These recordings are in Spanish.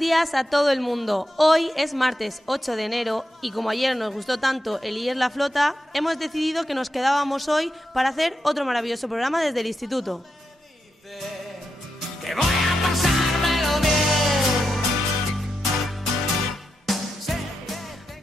días a todo el mundo. Hoy es martes 8 de enero y como ayer nos gustó tanto el IES La Flota, hemos decidido que nos quedábamos hoy para hacer otro maravilloso programa desde el instituto.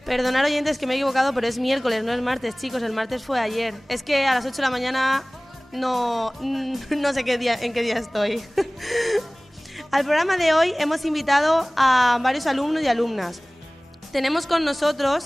Perdonar oyentes que me he equivocado, pero es miércoles, no es martes, chicos. El martes fue ayer. Es que a las 8 de la mañana no, no sé qué día, en qué día estoy. Al programa de hoy hemos invitado a varios alumnos y alumnas. Tenemos con nosotros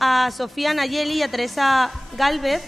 a Sofía Nayeli y a Teresa Galvez,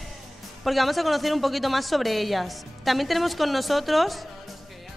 porque vamos a conocer un poquito más sobre ellas. También tenemos con nosotros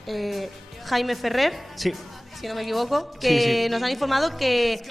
eh, Jaime Ferrer, Sí, si no me equivoco, que sí. nos han informado que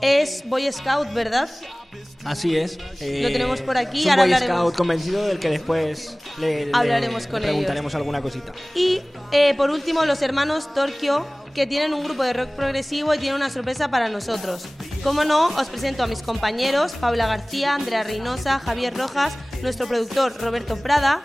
es Boy Scout, ¿verdad? Así es. Eh, Lo tenemos por aquí, es un ahora Boy hablaremos. Scout convencido del que después le, le Hablaremos con preguntaremos alguna cosita. Y eh, por último, los hermanos Torquio, que tienen un grupo de rock progresivo y tienen una sorpresa para nosotros. Como no, os presento a mis compañeros, Paula García, Andrea Reynosa, Javier Rojas, nuestro productor Roberto Prada,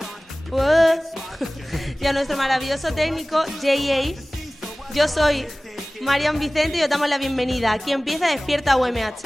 y a nuestro maravilloso técnico J.A. Yo soy Marian Vicente y os damos la bienvenida. Aquí empieza Despierta UMH.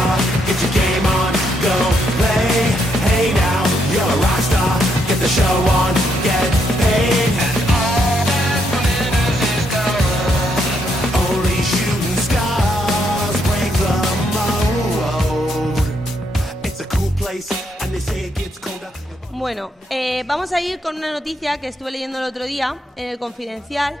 Bueno, eh, vamos a ir con una noticia que estuve leyendo el otro día en el Confidencial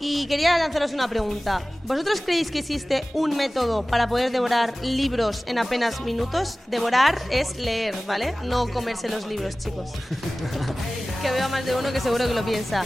y quería lanzaros una pregunta. ¿Vosotros creéis que existe un método para poder devorar libros en apenas minutos? Devorar es leer, ¿vale? No comerse los libros, chicos. que veo a más de uno que seguro que lo piensa.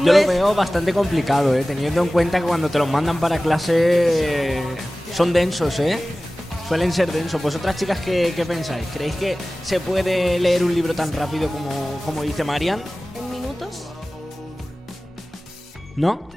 No Yo es- lo veo bastante complicado, eh, teniendo en cuenta que cuando te los mandan para clase son densos, ¿eh? Suelen ser densos. ¿Vosotras chicas qué, qué pensáis? ¿Creéis que se puede leer un libro tan rápido como, como dice Marian? ¿En minutos? ¿No?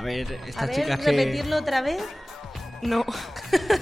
A ver, estas A ver, chicas que... repetirlo otra vez. No.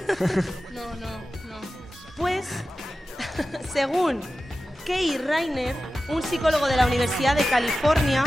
no, no, no. Pues, según Kay Rainer, un psicólogo de la Universidad de California,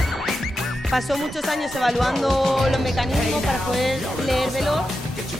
pasó muchos años evaluando los mecanismos para poder leer veloz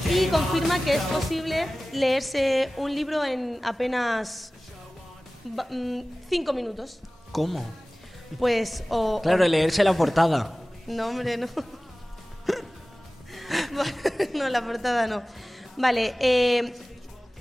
y confirma que es posible leerse un libro en apenas mm, cinco minutos. ¿Cómo? Pues, o... Claro, leerse la portada. No, hombre, no. no, la portada no. Vale, eh,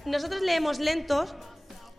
nosotros leemos lentos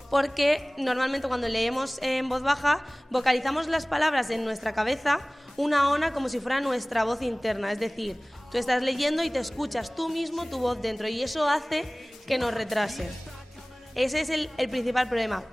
porque normalmente cuando leemos en voz baja vocalizamos las palabras en nuestra cabeza una ona como si fuera nuestra voz interna. Es decir, tú estás leyendo y te escuchas tú mismo tu voz dentro y eso hace que nos retrase. Ese es el, el principal problema.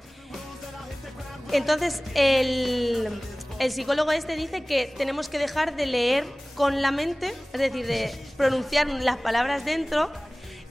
Entonces, el, el psicólogo este dice que tenemos que dejar de leer con la mente, es decir, de pronunciar las palabras dentro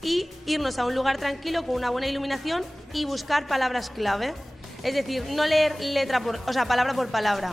y irnos a un lugar tranquilo con una buena iluminación y buscar palabras clave. Es decir, no leer letra por, o sea, palabra por palabra.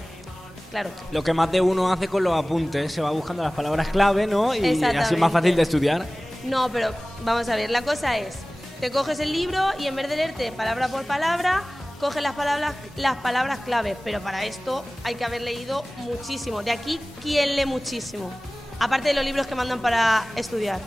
Claro. Lo que más de uno hace con los apuntes, se va buscando las palabras clave, ¿no? Y así es más fácil de estudiar. No, pero vamos a ver, la cosa es, te coges el libro y en vez de leerte palabra por palabra, coges las palabras, las palabras claves, pero para esto hay que haber leído muchísimo. De aquí, ¿quién lee muchísimo? Aparte de los libros que mandan para estudiar.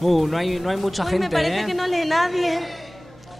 Uh, no hay, no hay mucha Uy, gente, me parece ¿eh? que no lee nadie.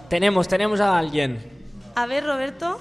Tenemos, tenemos a alguien. A ver, Roberto.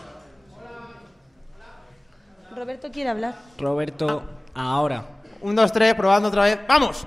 Roberto quiere hablar. Roberto, ahora. Un, dos, tres, probando otra vez. ¡Vamos!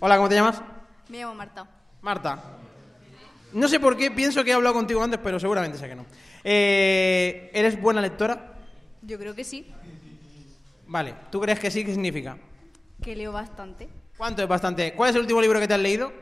Hola, ¿cómo te llamas? Me llamo Marta. Marta. No sé por qué, pienso que he hablado contigo antes, pero seguramente sé que no. Eh, ¿Eres buena lectora? Yo creo que sí. Vale, ¿tú crees que sí? ¿Qué significa? que leo bastante. ¿Cuánto es bastante? ¿Cuál es el último libro que te has leído?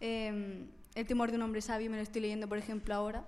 Eh, el temor de un hombre sabio me lo estoy leyendo, por ejemplo, ahora.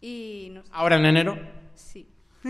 Y no sé, Ahora en enero. sí.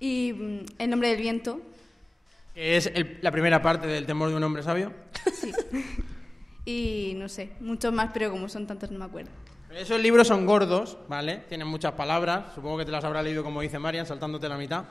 y mm, El nombre del viento, Que es el- la primera parte del temor de un hombre sabio. sí. y no sé, muchos más, pero como son tantos no me acuerdo. Esos libros son gordos, ¿vale? Tienen muchas palabras. Supongo que te las habrá leído, como dice Marian, saltándote la mitad.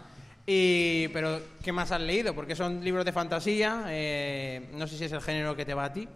Y, pero, ¿qué más has leído? Porque son libros de fantasía. eh, no sé si es el género que te va a ti.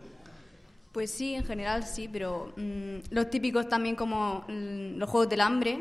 Pues sí, en general sí, pero mm, los típicos también como mm, los Juegos del Hambre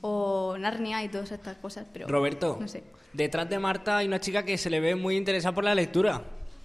o Narnia y todas estas cosas, pero... Roberto, No sé. detrás de Marta hay una chica que se le ve muy interesada por la lectura.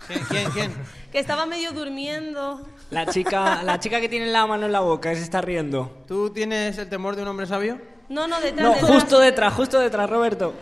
¿Quién? ¿Quién? quién? Que estaba medio durmiendo. La chica, la chica que tiene la mano en la boca, que se está riendo. ¿Tú tienes el temor de un hombre sabio? No, no, detrás No, detrás. justo detrás, justo detrás, Roberto.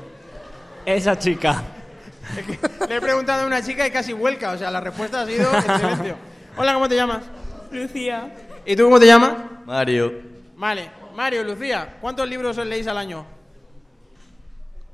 Esa chica. Le he preguntado a una chica y casi vuelca. O sea, la respuesta ha sido en silencio. Hola, ¿cómo te llamas? Lucía. ¿Y tú cómo te llamas? Mario. Vale. Mario, Lucía, ¿cuántos libros os leéis al año?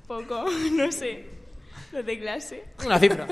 Poco, no sé. Los de clase. Una cifra.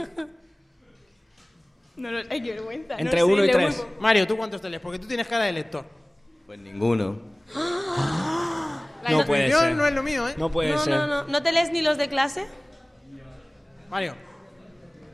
No lo... Ay, qué vergüenza. no Entre sé, uno y tres. Mario, ¿tú cuántos te lees? Porque tú tienes cara de lector. Pues ninguno. La No puede ser. no es lo mío, ¿eh? No puede No, ser. no, no. ¿No te lees ni los de clase? Mario.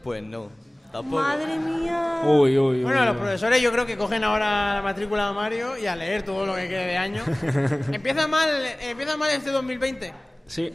Pues no. Tampoco. Madre mía. Uy, uy, uy. Bueno, los profesores yo creo que cogen ahora la matrícula de Mario y a leer todo lo que quede de año. empieza mal, empieza mal este 2020. Sí.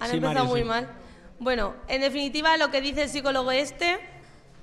Han Sí, empezado Mario, muy sí. mal. Bueno, en definitiva, lo que dice el psicólogo este,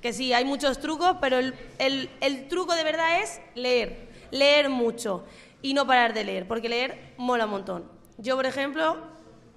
que sí, hay muchos trucos, pero el, el- el truco de verdad es leer. Leer mucho y no parar de leer, porque leer mola un montón. Yo, por ejemplo,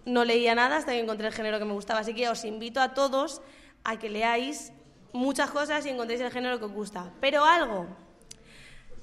no leía nada hasta que encontré el género que me gustaba, así que os invito a todos a que leáis muchas cosas y encontréis el género que os gusta. Pero algo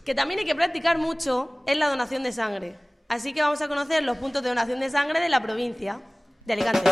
que también hay que practicar mucho es la donación de sangre. Así que vamos a conocer los puntos de donación de sangre de la provincia de Alicante.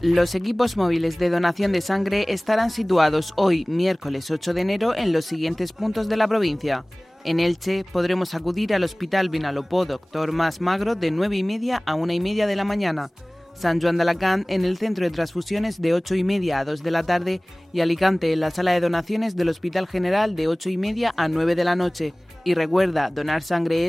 Los equipos móviles de donación de sangre estarán situados hoy, miércoles 8 de enero, en los siguientes puntos de la provincia. En Elche podremos acudir al Hospital Vinalopó Doctor Más Magro de 9 y media a 1 y media de la mañana. San Juan de Alacant en el centro de transfusiones de 8 y media a 2 de la tarde y Alicante en la sala de donaciones del Hospital General de 8 y media a 9 de la noche. Y recuerda, donar sangre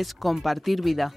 es compartir vida.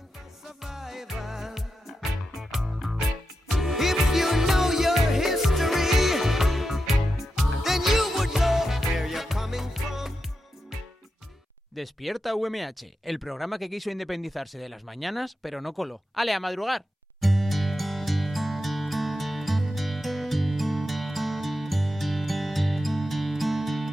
Despierta UMH, el programa que quiso independizarse de las mañanas, pero no coló. ¡Ale, a madrugar!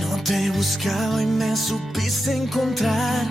No te buscaba y me supiste encontrar.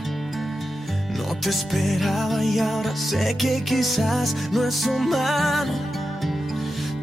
No te esperaba y ahora sé que quizás no es humano.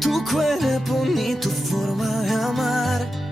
Tu cuerpo ni tu forma de amar.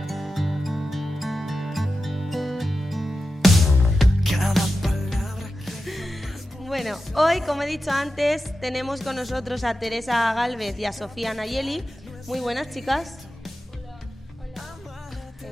Bueno, hoy, como he dicho antes, tenemos con nosotros a Teresa Galvez y a Sofía Nayeli. Muy buenas, chicas.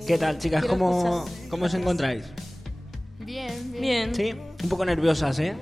¿Qué tal, chicas? ¿Cómo. ¿Cómo os encontráis? Bien, bien. Bien. Sí, un poco nerviosas, ¿eh?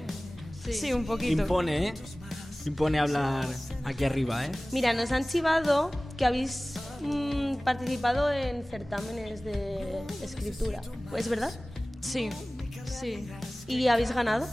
Sí, un poquito. Impone, ¿eh? Impone hablar aquí arriba, ¿eh? Mira, nos han chivado que habéis mm, participado en certámenes de escritura. ¿Es verdad? Sí, sí, ¿Y habéis ganado?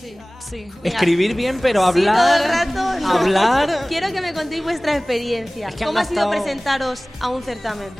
Sí, sí. Escribir bien, pero Sí, todo hablar... el rato. no. Hablar... Quiero que me contéis vuestra experiencia. Es que han ¿Cómo ha sido presentaros a un certamen?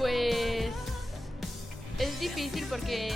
Pues es difícil porque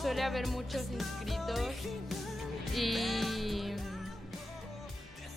suele haber muchos inscritos y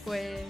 pues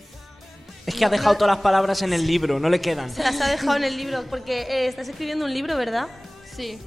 Es que ha dejado todas las palabras en el libro, no le quedan. Se las ha dejado en el libro, porque eh, estás escribiendo un libro, ¿verdad? sí.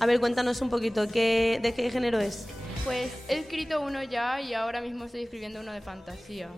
A ver, cuéntanos un poquito, ¿qué, ¿de qué género es? Pues he escrito uno ya y ahora mismo estoy escribiendo uno de fantasía.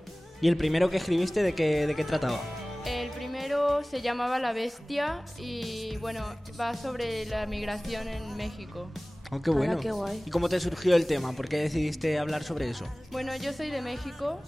¿Y el primero que escribiste de qué, de qué trataba? El primero se llamaba La Bestia y bueno, va sobre la migración en México. Oh, qué Ala, bueno. qué guay. ¿Y cómo te surgió el tema? ¿Por qué decidiste hablar sobre eso? Bueno, yo soy de México,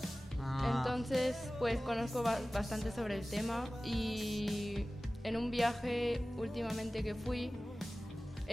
Ah. entonces pues conozco ba- bastante sobre el tema y en un viaje últimamente que fui,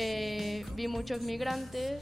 eh, vi muchos migrantes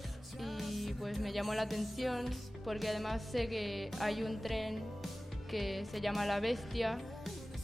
y pues me llamó la atención porque además sé que hay un tren que se llama La Bestia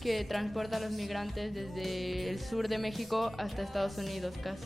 que transporta a los migrantes desde el sur de México hasta Estados Unidos casi.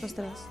Ostras.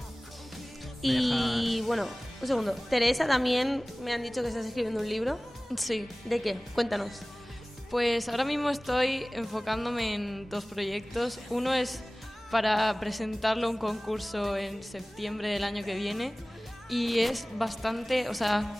Y bueno, un segundo. Teresa, también me han dicho que estás escribiendo un libro. Sí. ¿De qué? Cuéntanos. Pues ahora mismo estoy enfocándome en dos proyectos. Uno es para presentarlo a un concurso en septiembre del año que viene y es bastante, o sea,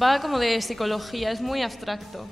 va como de psicología, es muy abstracto.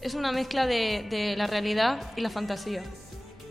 Es una mezcla de, de la realidad y la fantasía.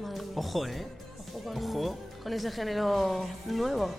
Madre mía. Ojo, ¿eh? Ojo con, Ojo. con ese género nuevo.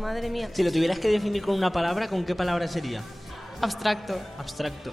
Madre mía. Si lo tuvieras que definir con una palabra, ¿con qué palabra sería? Abstracto. Abstracto.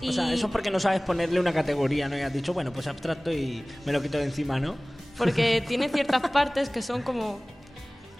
Y- O sea, eso es porque no sabes ponerle una categoría, ¿no? Y has dicho, bueno, pues abstracto y me lo quito de encima, ¿no? Porque tiene ciertas partes que son como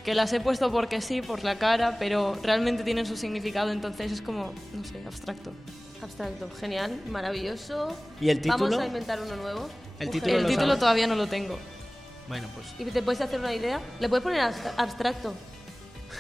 que las he puesto porque sí, por la cara, pero realmente tienen su significado, entonces es como, no sé, abstracto. Abstracto. Genial, maravilloso. ¿Y el título? Vamos a inventar uno nuevo. El título El lo título todavía no lo tengo. Bueno, pues ¿Y te puedes hacer una idea? ¿Le puedes poner abst- abstracto?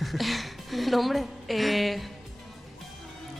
¿El nombre? Eh,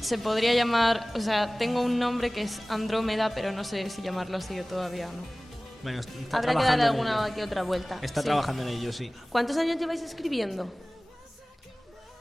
se podría llamar, o sea, tengo un nombre que es Andrómeda, pero no sé si llamarlo así o todavía no. Bueno, está Habrá que darle alguna ello. que otra vuelta. Está Sí. trabajando en ello, sí. ¿Cuántos años lleváis escribiendo?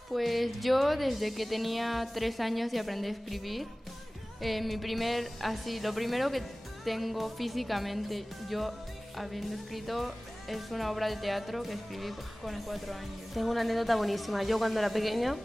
Pues yo desde que tenía tres años y aprendí a escribir, eh, mi primer, así, lo primero que tengo físicamente yo habiendo escrito es una obra de teatro que escribí con cuatro años. Tengo una anécdota buenísima. Yo cuando era pequeña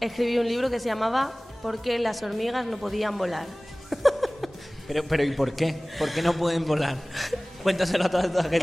escribí un libro que se llamaba ¿Por qué las hormigas no podían volar? Pero, pero ¿y por qué? ¿Por qué no pueden volar?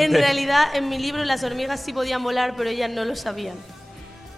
En realidad, en mi libro las hormigas sí podían volar, pero ellas no lo sabían.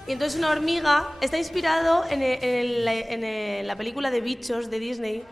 Y entonces una hormiga está inspirado en, en la- película de bichos de Disney.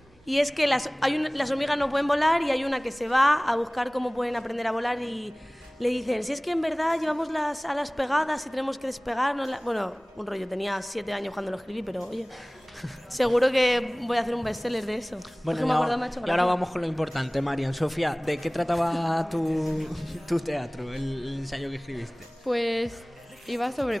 Y es que las, las hormigas no pueden volar y hay una que se va a buscar cómo pueden aprender a volar y le dicen, si es que en verdad llevamos las alas pegadas y tenemos que despegarnos. la-". Bueno, un rollo, tenía siete años cuando lo escribí, pero oye, seguro que voy a hacer un bestseller de eso. Bueno, me acuerdo, y ahora vamos con lo importante, Marian. Sofía, ¿de qué trataba tu, tu teatro, el, el ensayo que escribiste? Pues iba sobre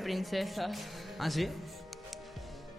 princesas. ¿Ah, sí?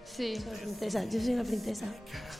Sí. Soy princesa, yo soy una princesa.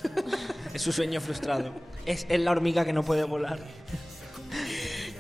Es su sueño frustrado. Es, es la hormiga que no puede volar.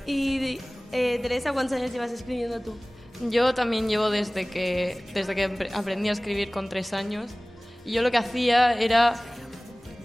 Y eh, Teresa, ¿cuántos años llevas escribiendo tú? Yo también llevo desde que, desde que aprendí a escribir con tres años. Y yo lo que hacía era,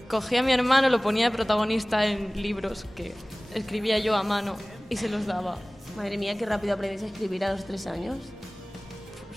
cogía a mi hermano, lo ponía de protagonista en libros que escribía yo a mano y se los daba. Madre mía, qué rápido aprendéis a escribir a los tres años.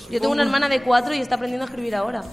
Yo tengo una hermana de cuatro y está aprendiendo a escribir ahora.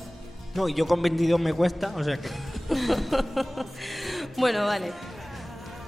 No, y yo con 22 me cuesta, o sea que... Bueno, vale.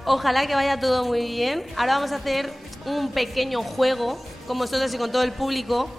Ojalá que vaya todo muy bien. Ahora vamos a hacer un pequeño juego con vosotros y con todo el público.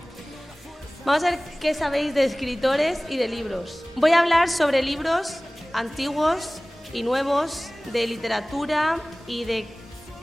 Vamos a ver qué sabéis de escritores y de libros. Voy a hablar sobre libros antiguos y nuevos, de literatura y de,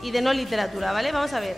y de no literatura, ¿vale? Vamos a ver.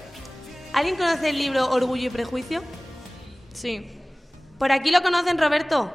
¿Alguien conoce el libro Orgullo y Prejuicio? Sí. ¿Por aquí lo conocen, Roberto?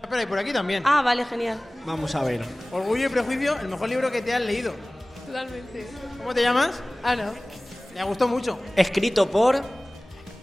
Espera, y por aquí también. Ah, vale, genial. Vamos a ver. Orgullo y Prejuicio, el mejor libro que te has leído. Totalmente. ¿Cómo te llamas? Ana. Me gustó mucho. Escrito por...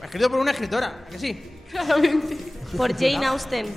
Escrito por una escritora, ¿a que sí? Claramente. Por Jane Austen.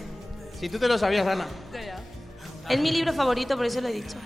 Si tú te lo sabías, Ana. Ya, ya. Es mi libro favorito, por eso lo he dicho.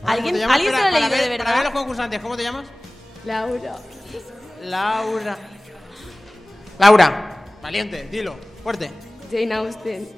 ¿Cómo ¿Alguien? ¿alguien se lo ha leído para de ver- Para ver los verdad? concursantes, ¿cómo te llamas? Laura. Laura. Laura. Valiente, dilo. Fuerte. Jane Austen.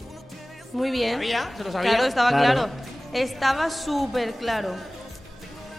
Muy bien. ¿Sabía? ¿Se lo sabía? Claro, estaba Claro. claro. Estaba súper claro.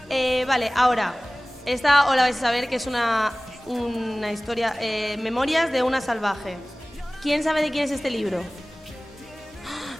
Eh, vale, ahora. Esta os la vais a saber que es una, una historia. eh, Memorias de una salvaje. ¿Quién sabe de quién es este libro?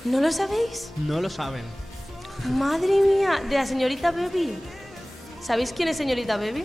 ¿No lo sabéis? No lo saben. Madre mía, de la señorita Baby. ¿Sabéis quién es señorita Baby?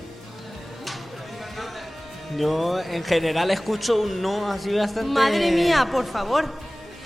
Yo en general escucho un no así bastante... Madre mía, por favor.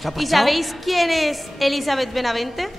¿Qué ha ¿Y sabéis quién es Elizabeth Benavente?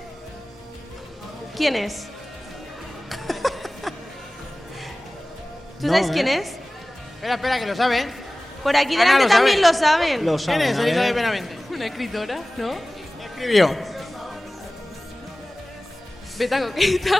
¿Quién es? ¿Tú No, sabes ¿eh? quién es? Espera, espera, que lo sabe, ¿eh? Por aquí Ana delante lo sabe. también lo saben. Lo ¿Quién saben, es a ver. Elizabeth Benavente? Una escritora, ¿no? ¿Qué escribió? Beta coqueta.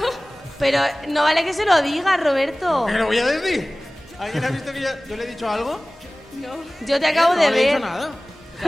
Pero no vale que se lo diga, Roberto. ¿Qué lo voy a decir? ¿Alguien ha visto que yo, yo le he dicho algo? No. Yo te acabo no de le he ver. dicho nada.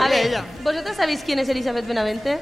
A ver, ella. ¿vosotros sabéis quién es Elizabeth Benavente?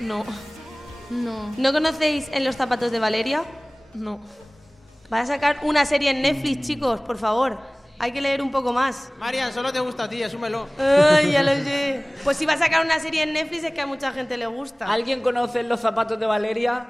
No, No. ¿No conocéis En los zapatos de Valeria? no. Va a sacar una serie en Netflix, chicos, por favor. Hay que leer un poco más. Marian, solo te gusta a ti, asúmelo. Ay, ya lo sé. Pues si va a sacar una serie en Netflix es que a mucha gente le gusta. ¿Alguien conoce los zapatos de Valeria?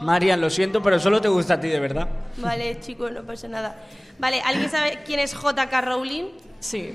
Marian, lo siento, pero solo te gusta a ti, de verdad. Vale, chicos, no pasa nada. Vale, ¿alguien sabe quién es J.K. Rowling? Sí.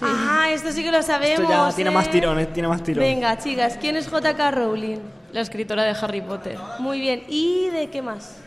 Ah, esto sí que lo sabemos. Esto ya tiene ¿eh? más tirones, tiene más tirones. Venga, chicas, ¿quién es J.K. Rowling? La escritora de Harry Potter. Muy bien. ¿Y de qué más?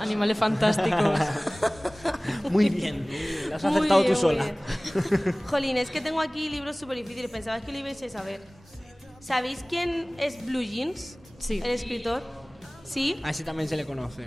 Animales fantásticos. Muy bien, lo has Muy bien, tú sola. Jolín, es que tengo aquí libros súper difíciles. Pensabas que lo ibais a saber. ¿Sabéis quién es Blue Jeans? Sí. El escritor. ¿Sí? A ese también se le conoce.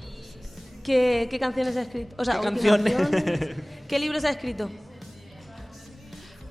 ¿Qué, qué canciones ha escrito? O sea, ¿Qué ¿qué canciones? canciones? ¿Qué libros ha escrito?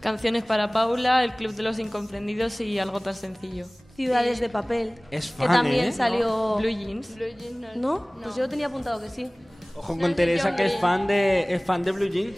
Canciones para Paula, El Club de los Incomprendidos y algo tan sencillo. Ciudades de papel. Es que fan, también ¿eh? salió. Blue Jeans. Blue Jeans no. ¿No? Pues yo tenía apuntado que sí. Ojo con es Teresa, que es fan de, es fan de Blue Jeans.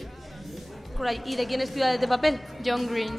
¿Y de quién es Ciudades de papel? John Green.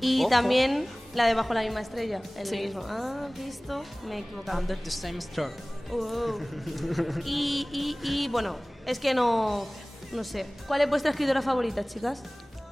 Y Ojo. también la de Bajo la misma estrella. El Sí. mismo. Ah, visto. Me he equivocado. Under the same star. Oh. y, y, y bueno, es que no. No sé. ¿Cuál es vuestra escritora favorita, chicas?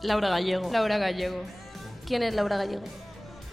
Laura Gallego. Laura Gallego. ¿Quién es Laura Gallego?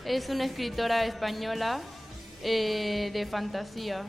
Es una escritora española eh, de fantasía.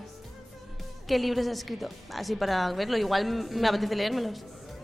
¿Qué libros ha escrito? Así para verlo. Igual me apetece leérmelos.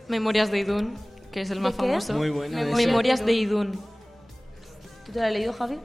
Memorias de Idún, que es el más ¿De qué? famoso. Muy buena. esa. Memorias de Idún. ¿Tú te la has leído, Javi?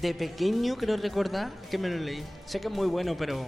De pequeño creo recordar que me lo leí. Sé que es muy bueno, pero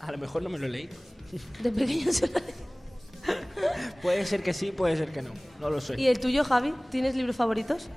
a, a lo mejor no me lo leí. De pequeño se la Puede ser que sí, puede ser que no. No lo sé. ¿Y el tuyo, Javi? ¿Tienes libros favoritos?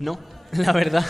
No, la verdad.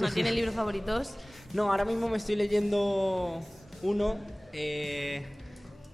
¿No tienes libros favoritos? No, ahora mismo me estoy leyendo uno eh,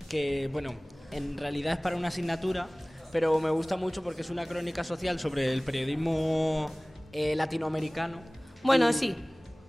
que, bueno, en realidad es para una asignatura, pero me gusta mucho porque es una crónica social sobre el periodismo eh, latinoamericano. Bueno, Y- sí.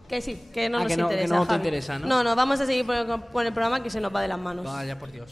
Que sí, que no Ah, nos que no- que interesa. no te Javi. interesa, ¿no? No, no, vamos a seguir con el programa que se nos va de las manos. Vaya por Dios.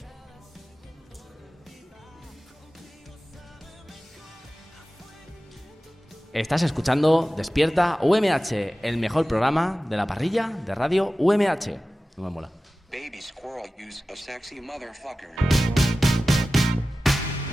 Estás escuchando Despierta UMH, el mejor programa de la parrilla de radio UMH. No me mola. Baby squirrel use a sexy motherfucker.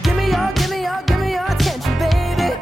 Give me your, give me your, give me your attention, baby.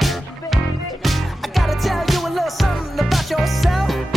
I gotta tell you a little something about yourself.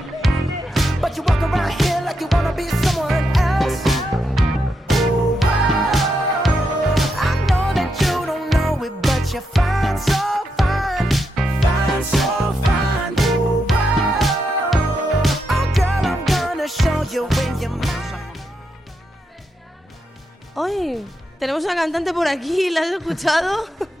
Cantante por aquí, ¿la has escuchado?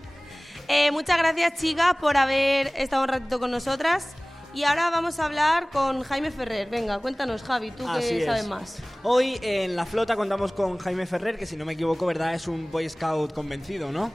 Eh, muchas gracias, chicas, por haber estado un ratito con nosotras. Y ahora vamos a hablar con Jaime Ferrer. Venga, cuéntanos, Javi, tú Así que es. sabes más. Hoy en la flota contamos con Jaime Ferrer, que si no me equivoco, ¿verdad? Es un Boy Scout convencido, ¿no?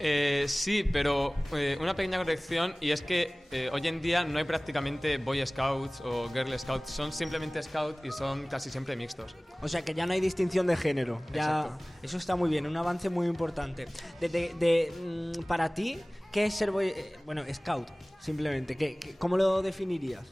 Eh, sí, pero eh, una pequeña corrección y es que eh, hoy en día no hay prácticamente Boy Scouts o Girl Scouts, son simplemente Scout y son casi siempre mixtos. O sea que ya no hay distinción de género. Ya, Exacto. eso está muy bien, un avance muy importante. De, de- de, mm, para ti, ¿qué es ser boy, eh, bueno, scout? Simplemente, ¿qué, qué- cómo lo definirías?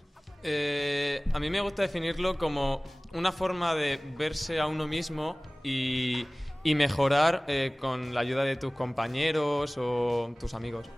A mí me gusta definirlo como una forma de verse a uno mismo y, y mejorar eh, con la ayuda de tus compañeros o tus amigos.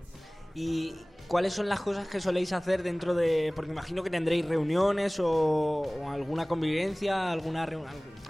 ¿Y cuáles son las cosas que soléis hacer dentro de...? Porque imagino que tendréis reuniones o, o alguna convivencia, alguna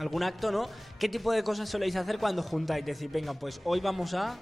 algún- acto, ¿no? ¿Qué tipo de cosas soléis hacer cuando juntáis? Decir, venga, pues hoy vamos a...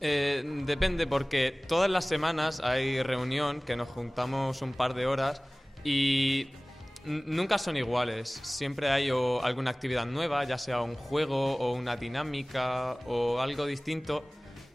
Eh, depende, porque todas las semanas hay reunión que nos juntamos un par de horas y nunca son iguales. Siempre hay o alguna actividad nueva, ya sea un juego o una dinámica o algo distinto.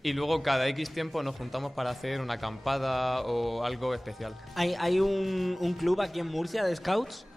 Y luego cada X tiempo nos juntamos para hacer una acampada o algo especial. ¿Hay, hay un, un club aquí en Murcia de scouts?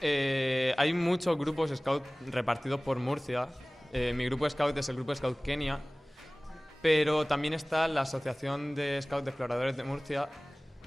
Eh, hay muchos grupos scout repartidos por Murcia. Eh, mi grupo scout es el grupo Scout Kenia, pero también está la Asociación de Scouts de Exploradores de Murcia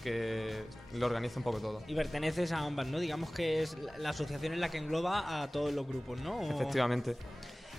que lo organiza un poco todo. Y perteneces a ambas, ¿no? Digamos que es la, la asociación en la que engloba a todos los grupos, ¿no? O- Efectivamente.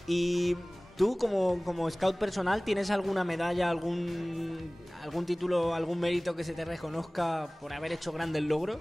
Y tú, como, como scout personal, ¿tienes alguna medalla, algún, algún título, algún mérito que se te reconozca por haber hecho grandes logros?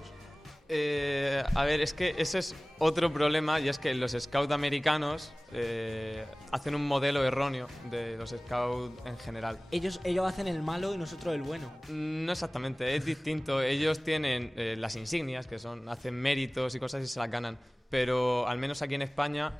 Eh, a ver, es que ese es otro problema y es que los scouts americanos eh, hacen un modelo erróneo de los scouts en general. Ellos, ellos hacen el malo y nosotros el bueno. No exactamente, es distinto. Ellos tienen eh, las insignias, que son hacen méritos y cosas y se las ganan. Pero al menos aquí en España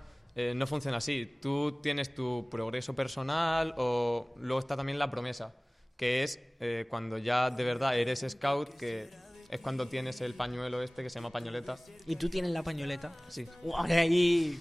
no funciona así. Tú tienes tu progreso personal o luego está también la promesa, que es cuando ya de verdad eres scout, que es cuando tienes el pañuelo este que se llama pañoleta. ¿Y tú tienes la pañoleta? Sí. Ahí.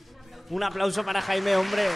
Un aplauso para Jaime, hombre.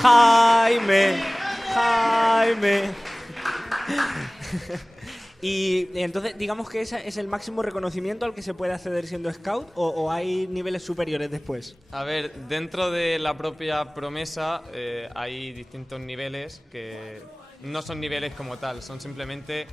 Jaime, Jaime. y entonces, digamos que ese es el máximo reconocimiento al que se puede acceder siendo scout o, o hay niveles superiores después. A ver, dentro de la propia promesa eh, hay distintos niveles que no son niveles como tal, son simplemente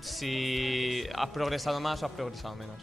si has progresado más o has progresado menos.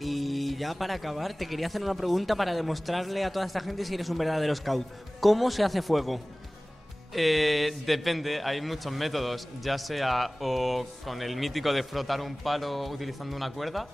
Y ya para acabar, te quería hacer una pregunta para demostrarle a toda esta gente si eres un verdadero scout. ¿Cómo se hace fuego? Eh, depende, hay muchos métodos, ya sea o con el mítico de frotar un palo utilizando una cuerda,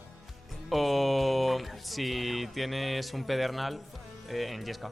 o si tienes un pedernal eh, en yesca.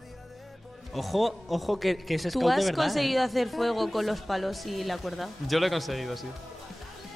Ojo, ojo que, que es ¿Tú scout de has verdad. conseguido ¿eh? hacer fuego con los palos y la cuerda? Yo lo he conseguido, sí.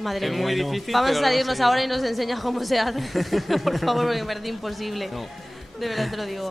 Madre es mía. muy difícil. Vamos pero a salirnos ahora y nos enseñas cómo se hace. Por favor, porque me parece imposible. De verdad te lo digo.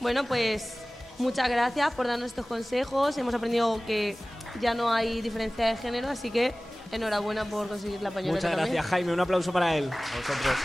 Bueno, pues muchas gracias por darnos estos consejos. Hemos aprendido que ya no hay diferencia de género, así que enhorabuena por conseguir la pañoleta Muchas también. gracias, Jaime. Un aplauso para él. A vosotros.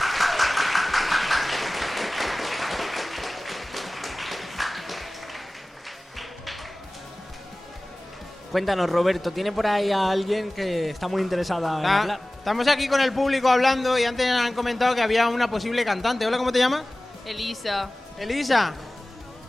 Cuéntanos, Roberto, ¿tiene por ahí a alguien que está muy interesada en Ah, hablar? estamos aquí con el público hablando y antes han comentado que había una posible cantante. Hola, ¿cómo te llamas? Elisa. Elisa,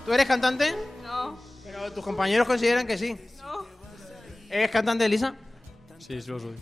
¿tú eres cantante? No. Pero tus compañeros consideran que sí. No. ¿Eres cantante, Elisa? Sí, lo soy.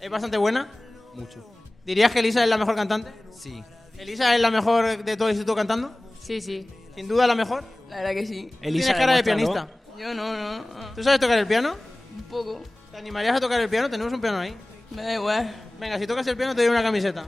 ¿Es bastante buena? Mucho. ¿Dirías que Elisa es la mejor cantante? Sí. ¿Elisa es la mejor de todo el instituto cantando? Sí, sí. ¿Sin duda la mejor? La verdad que sí. Elisa, Tienes cara de pianista. Yo no, no. ¿Tú sabes tocar el piano? Un poco. ¿Te animarías a tocar el piano? Tenemos un piano ahí. Me da igual. Venga, si tocas el piano te doy una camiseta.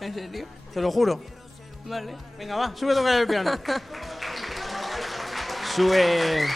¿En serio? Te lo juro. Vale. Venga, va, sube a tocar el piano. Sube.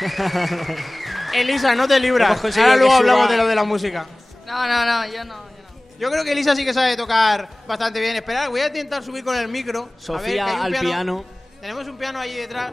Elisa, no te libras. Ahora luego hablamos de lo de la música. No, no, no, yo no, yo no. Yo creo que Elisa sí que sabe tocar bastante bien. Esperad, voy a intentar subir con el micro. a ver, que Sofía hay un al piano. Tenemos un piano allí detrás.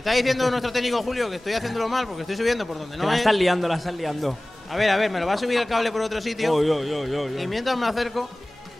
Me está diciendo nuestro técnico Julio que estoy haciéndolo mal porque estoy subiendo por donde Que no la es. estás liando, la estás liando. A ver, a ver, me lo va a subir el cable por otro sitio. Oy, oy, oy, oy. Y mientras me acerco,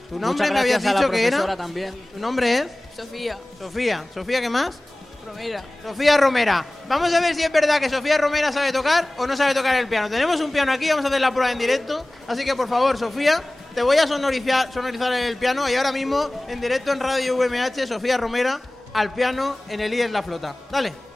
tu nombre Muchas me habías gracias a la dicho que era. también. Tu nombre es Sofía. Sofía. Sofía, ¿qué más? Romera. Sofía Romera. Vamos a ver si es verdad que Sofía Romera sabe tocar o no sabe tocar el piano. Tenemos un piano aquí, vamos a hacer la prueba en directo. Así que por favor, Sofía, te voy a sonorizar, sonorizar el piano y ahora mismo en directo en Radio VMH, Sofía Romera al piano en el IES La Flota. Dale.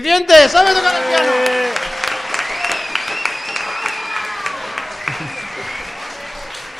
¡Suficiente! ¡Sabe tocar el piano!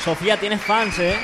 Sofía, tienes fans, ¿eh?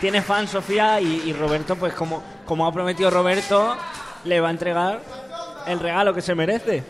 Tienes fans, Sofía, y, y Roberto, pues como, como ha prometido Roberto, le va a entregar el regalo que se merece.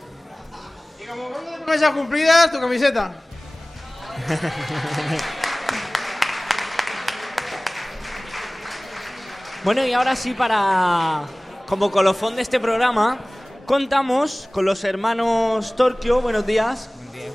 Promesas cumplidas, tu camiseta. Bueno, y ahora sí, para. Como colofón de este programa, contamos con los hermanos Torquio. Buenos días.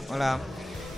Hola.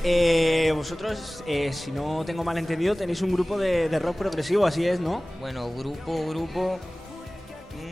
Eh, vosotros, eh, si no tengo mal entendido, tenéis un grupo de, de rock progresivo, así es, ¿no? Bueno, grupo, grupo.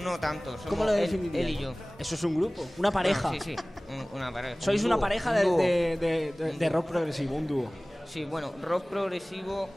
No tanto. Somos ¿Cómo lo él, él y yo. Eso es un grupo, una pareja. Bueno, sí, sí. un- una pareja. Sois Un una dúo, pareja un de, de- de- rock progresivo, un dúo. Sí, bueno, rock progresivo.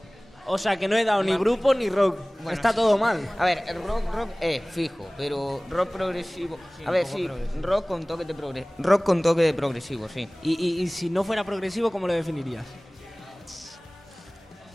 O sea, que no he dado ni grupo ni rock. Bueno, Está sí. todo mal. A ver, el rock, rock es fijo, pero rock progresivo. Sí, a ver, sí, progresivo. rock con toque de progresivo. Rock con toque de progresivo, sí. Y, y- y si no fuera progresivo, ¿cómo lo definirías?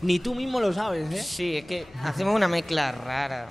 Ni tú mismo lo sabes, ¿eh? Sí, es que hacemos una mezcla rara.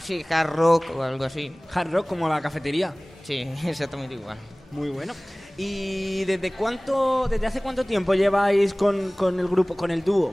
Sí, hard rock o algo así. Hard rock como la cafetería. Sí, exactamente igual. Muy bueno. ¿Y desde cuánto, desde hace cuánto tiempo lleváis con, con el grupo, con el dúo?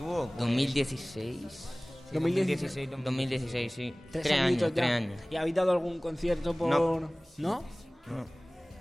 Dúo, 2016. 2016, 2016, sí. Tres Tres, años, añitos tres ya. años. ¿Y habéis dado algún concierto por...? No. ¿No? No.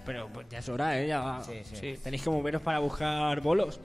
Pero pues ya es hora, ¿eh? Ya... Sí, sí. Tenéis que moveros para buscar bolos.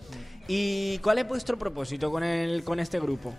¿Y cuál es vuestro propósito con, el, con este grupo?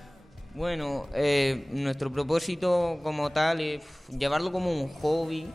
Bueno, eh, nuestro propósito como tal es llevarlo como un hobby,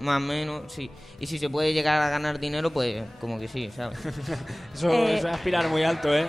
más o menos, sí. Y si se puede llegar a ganar dinero, pues como que sí, ¿sabes? Eso, Eh, eso es aspirar muy alto, ¿eh?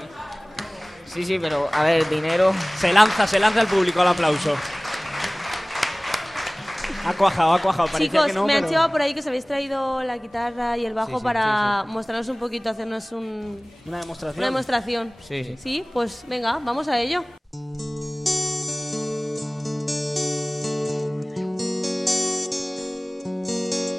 Sí, sí, pero a ver, dinero... Se lanza, se lanza el público al aplauso. Ha cuajado, ha cuajado. Parecía Chicos, que no, me han pero- llevado por ahí que os habéis traído la guitarra y el bajo Sí, sí, para mostrarnos un poquito, hacernos un, Una demostración. una demostración. Sí, sí. Sí, pues venga, vamos a ello.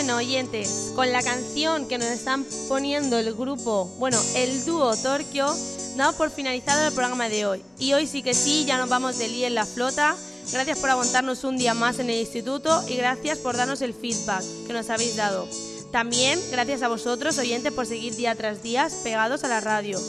Bueno, oyentes, con la canción que nos están poniendo el grupo, bueno, el dúo Torquio, damos por finalizado el programa de hoy. Y hoy sí que sí, ya nos vamos de lío en la flota. Gracias por aguantarnos un día más en el instituto y gracias por darnos el feedback que nos habéis dado. También gracias a vosotros, oyentes, por seguir día tras día pegados a la radio.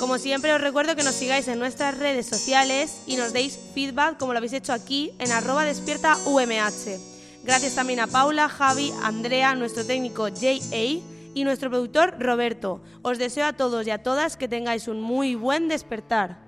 Como siempre os recuerdo que nos sigáis en nuestras redes sociales y nos deis feedback como lo habéis hecho aquí en arroba despierta UMH. Gracias también a Paula, Javi, Andrea, nuestro técnico J.A. y nuestro productor Roberto. Os deseo a todos y a todas que tengáis un muy buen despertar.